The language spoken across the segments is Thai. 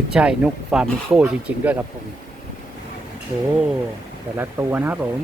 อใช่นกฟามิงโก้จริง ๆ ด้วยครับผมโอ้แต่ละตัวนะครับผม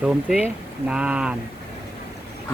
ชมสินาน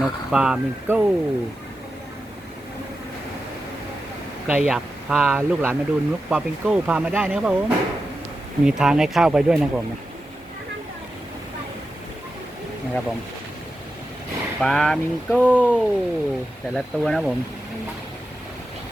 นกฟามิงโก้ใครอยากพาลูกหลานมาดูนกฟามิงโก้พามาได้นะครับผมมีทางให้เข้าไปด้วยนะครับผมนะครับผมฟามิงโก้ แต่ละตัวนะครับผม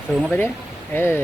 สูงเข้าไปดิ เออ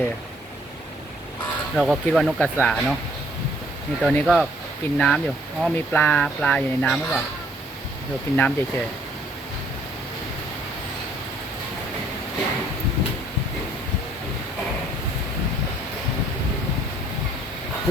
เราก็คิดว่านกกระสาเนาะนี่ตัวนี้ก็กินน้ำอยู่ อ๋อ มีปลาปลาอยู่ในน้ำหรือเปล่าเรากินน้ำเฉยๆ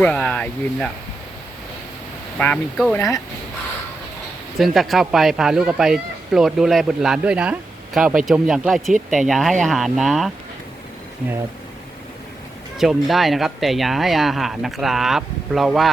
ว้ายยืนแล้วปลามิงโก้นะฮะ ซึ่งถ้าเข้าไปพาลูกไปโปรดดูแลบุตรหลานด้วยนะ เข้าไปชมอย่างใกล้ชิดแต่อย่าให้อาหารนะเนี่ย ชมได้นะครับ แต่อย่าให้อาหารนะครับ เพราะว่า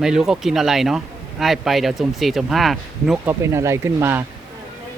ไม่รู้เขากินอะไรเนาะให้ไปเดี๋ยวสุ่มสี่สุ่มห้านกเขาเป็นอะไรขึ้นมา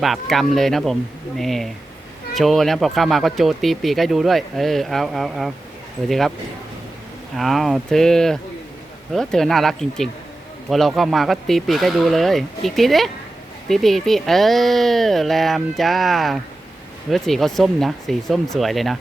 บาปกรรมเลยนะผมนี่โชว์นะพอเข้ามาก็โจตีปีกให้ดูด้วย เออเอาเอาเอาดูสิครับเอาเธอเออเธอน่ารักจริง ๆ พอเราเข้ามาก็ตีปีกให้ดูเลย อีกทีดิตีปีกอีกทีเออแรมจ้าเออสีเขาส้มนะสีส้มสวยเลยนะ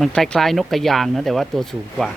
มันคล้ายๆ นกกระยางนะ แต่ว่าตัวสูงกว่า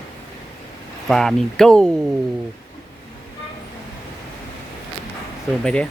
ฟามิงโกซูมไปดิ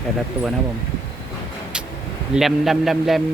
แต่ละตัวนะผมแลมแลมแลมแลม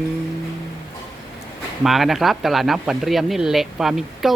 มากันนะครับ ตลาดน้ำฝันเรียมนี่แหละฟามิงโก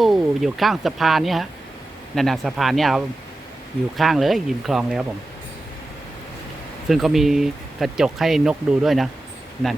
อยู่ข้างสะพานนี่ฮะนั่นนะสะพานเนี่ยครับอยู่ข้างเลยยิมคลองเลยครับผม ซึ่งก็มีกระจกให้นกดูด้วยนะ นั่น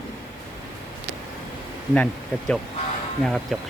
นั่นกระจกนะกระจก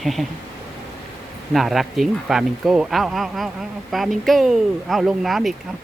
น่ารักจริงฟามิงโก้เอ้าเอ้าเอ้าเอ้าฟามิงโก้เอ้าลงน้ำอีกเอ้า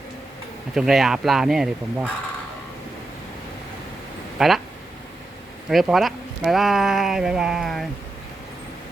จงไรอาปลาเนี่ยเลยผมว่า ไปละเออพอละบายบายบายบาย